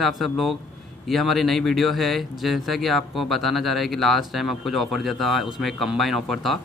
आप सब लोग, ये हमारी नई वीडियो है, जैसा कि आपको बताना चाह रहा है कि लास्ट टाइम आपको जो ऑफ़र दिया था, उसमें एक कम्बाइन ऑफ़र था,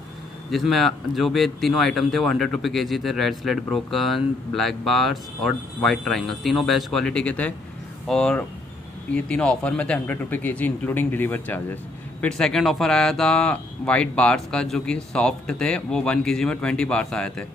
जिसमें जो भी तीनों आइटम थे, वो हंड्रेड रुपये के जी थे red slate broken black bars और वाइट ट्राइंगल तीनों बेस्ट क्वालिटी के थे, और ये तीनों ऑफ़र में थे हंड्रेड रुपये K G including deliver charges फिर सेकंड ऑफ़र आया था वाइट बार्स का, जो कि सॉफ्ट थे, वो वन के जी में ट्वेंटी बार्स आए थे।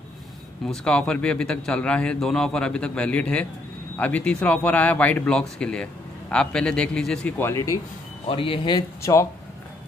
उसका ऑफ़र भी अभी तक चल रहा है, दोनों ऑफ़र अभी तक वैलिड है। अभी तीसरा ऑफ़र आया वाइट ब्लॉक्स के लिए। आप पहले देख लीजिए इसकी क्वालिटी और ये है चौक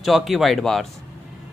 चौकी वाइट बार्स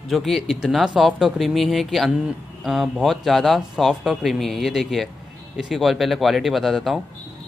जो कि इतना सॉफ्ट और क्रीमी है कि अन, आ, बहुत ज़्यादा सॉफ्ट और क्रीमी है। ये देखिए इसकी पहले क्वालिटी बता देता हूँ।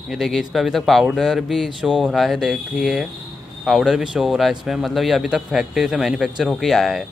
ये देखिए इस पर अभी तक पाउडर भी शो हो रहा है देखिए। पाउडर भी शो हो रहा है इसमें। मतलब ये अभी तक फैक्ट्री से मैन्युफैक्चर होकर आया है।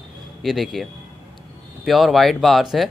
ये देखिए प्योर वाइट बार्स है।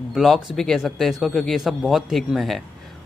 ब्लॉक्स भी कह सकते हैं इसको क्योंकि ये सब बहुत थिक में है।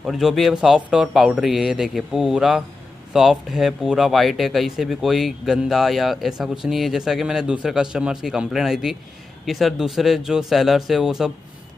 और जो भी है सॉफ्ट और पाउडरी है, ये देखिए, पूरा सॉफ्ट है, पूरा वाइट है, कहीं से भी कोई गंदा या ऐसा कुछ नहीं है। जैसा कि मैंने दूसरे कस्टमर्स की कंप्लेन आई थी कि, सर, दूसरे जो सेलर्स है, वो सब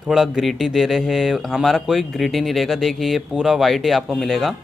थोड़ा ग्रीटी दे रहे हैं। हमारा कोई ग्रीटी नहीं रहेगा। देखिए, ये पूरा वाइट ही आपको मिलेगा।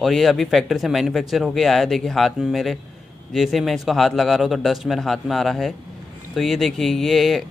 और ये अभी फैक्ट्री से मैन्युफैक्चर होके आया देखिए, हाथ में मेरे, जैसे ही मैं इसको हाथ लगा रहा हूँ तो डस्ट मेरे हाथ में आ रहा है। तो ये देखिए, ये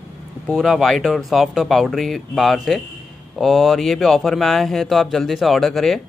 पूरा वाइट और सॉफ्ट और पाउडरी बाहर से और ये भी ऑफ़र में आए हैं तो आप जल्दी से ऑर्डर करिए।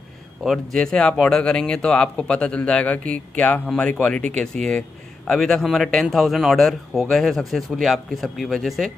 और जैसे आप ऑर्डर करेंगे तो आपको पता चल जाएगा कि क्या हमारी क्वालिटी कैसी है। अभी तक हमारे टेन थाउज़ेंड ऑर्डर हो गए हैं सक्सेसफुली आपकी सबकी वजह से।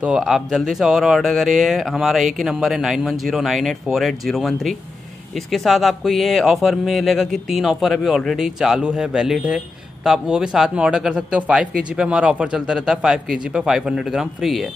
तो आप जल्दी से और ऑर्डर करिए। हमारा एक ही नंबर है nine one zero nine eight four eight zero one three. इसके साथ आपको ये ऑफ़र मिलेगा कि तीन ऑफ़र अभी ऑलरेडी चालू है वैलिड है। तो आप वो भी साथ में ऑर्डर कर सकते हो। फाइव के जी पे हमारा ऑफ़र चलता रहता है। फाइव के जी पे फाइव हंड्रेड ग्राम फ्री है।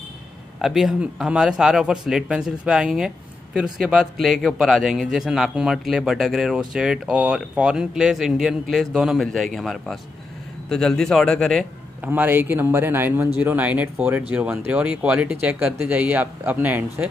अभी हम, हमारे सारे ऑफ़र स्लेट पेंसिल्स पे आएँगे, फिर उसके बाद क्ले के ऊपर आ जाएँगे, जैसे नाकुमट क्ले बटाग्रे रोस्टेड और फॉरेन क्लेस इंडियन क्लेस दोनों मिल जाएगी हमारे पास। तो जल्दी से ऑर्डर करें। हमारा एक ही नंबर है nine one zero nine eight four eight zero one three और ये क्वालिटी चेक करते जाइए आप अपने एंड से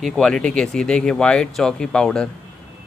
कि क्वालिटी कैसी है। देखिए वाइट चौकी पाउडर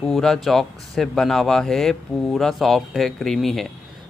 पूरा चौक से बना हुआ है, पूरा सॉफ्ट है क्रीमी है।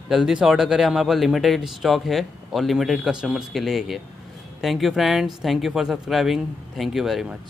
जल्दी से ऑर्डर करें। हमारे पास लिमिटेड स्टॉक है और लिमिटेड कस्टमर्स के लिए ही है। Thank you friends. Thank you for subscribing. Thank you very much.